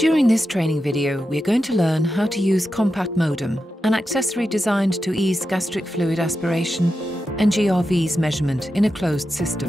During this training video, we are going to learn how to use Compat Modum, an accessory designed to ease gastric fluid aspiration and GRV's measurement in a closed system.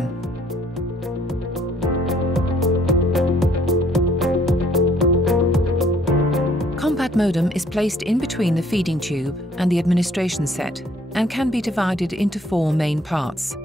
Compat Modum is placed in between the feeding tube and the administration set and can be divided into four main parts.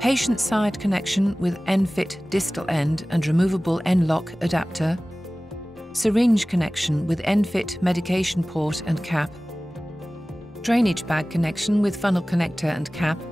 Patient side connection with ENFit distal end and removable N-lock adapter, syringe connection with ENFit medication port and cap, drainage bag connection with funnel connector and cap,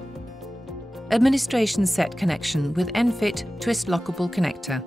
administration set connection with ENFit twist lockable connector.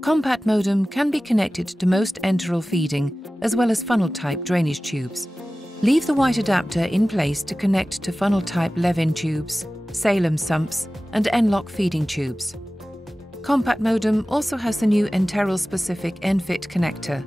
Compat modum can be connected to most enteral feeding as well as funnel type drainage tubes. Leave the white adapter in place to connect to funnel type Levin tubes, Salem sumps and N-lock feeding tubes. Compat modum also has the new enteral specific ENFit connector.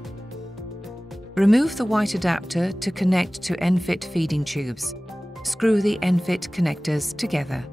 Remove the white adapter to connect to ENFit feeding tubes. Screw the ENFit connectors together.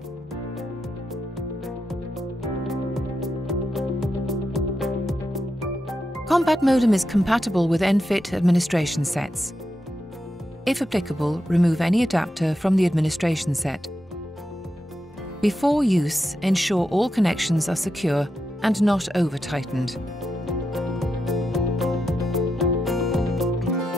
Compat modum is compatible with ENFit administration sets. If applicable, remove any adapter from the administration set. Before use, ensure all connections are secure and not over-tightened.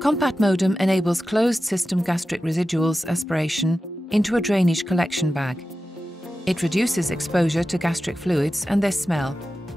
Compat modum enables closed system gastric residuals aspiration into a drainage collection bag. It reduces exposure to gastric fluids and their smell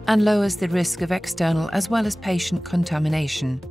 and lowers the risk of external as well as patient contamination.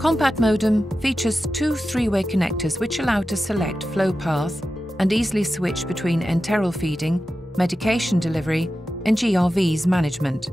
Compat modum features two three-way connectors which allow to select flow path and easily switch between enteral feeding, medication delivery and GRV's management.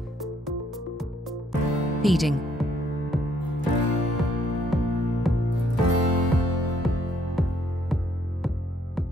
Feeding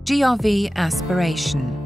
GRV aspiration.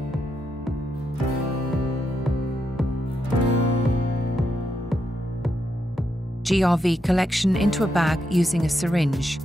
GRV collection into a bag using a syringe.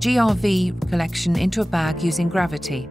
GRV collection into a bag using gravity.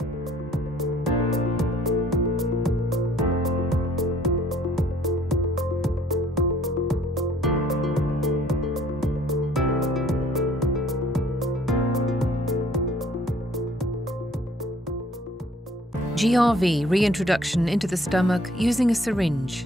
GRV reintroduction into the stomach using a syringe.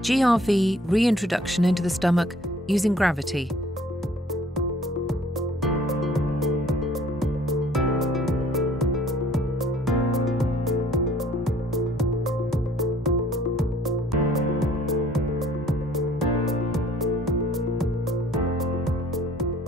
GRV reintroduction into the stomach using gravity.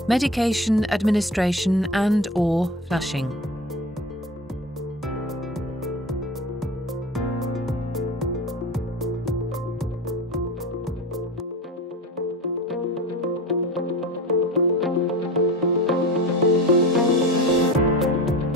Medication administration and or flushing.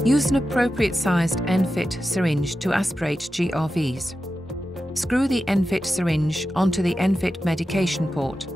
Use an appropriate sized ENFit syringe to aspirate GRVs. Screw the ENFit syringe onto the ENFit medication port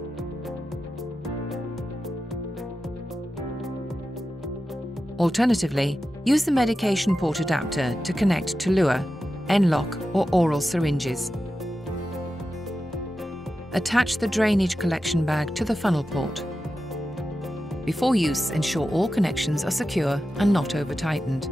Alternatively, use the medication port adapter to connect to Luer, N-lock or oral syringes. Attach the drainage collection bag to the funnel port. Before use, ensure all connections are secure and not over-tightened.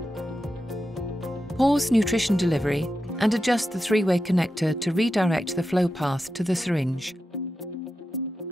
Pause nutrition delivery and adjust the three-way connector to redirect the flow path to the syringe.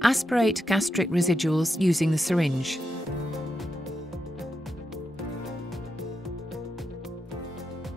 Aspirate gastric residuals using the syringe.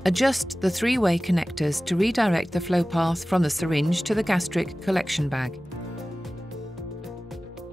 Adjust the three-way connectors to redirect the flow path from the syringe to the gastric collection bag.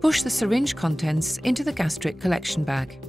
Push the syringe contents into the gastric collection bag.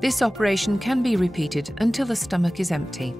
This operation can be repeated until the stomach is empty.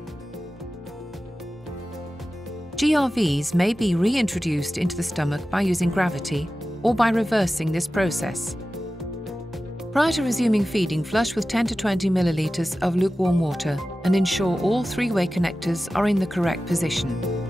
GRVs may be reintroduced into the stomach by using gravity or by reversing this process. Prior to resuming feeding, flush with 10 to 20 millilitres of lukewarm water and ensure all three-way connectors are in the correct position.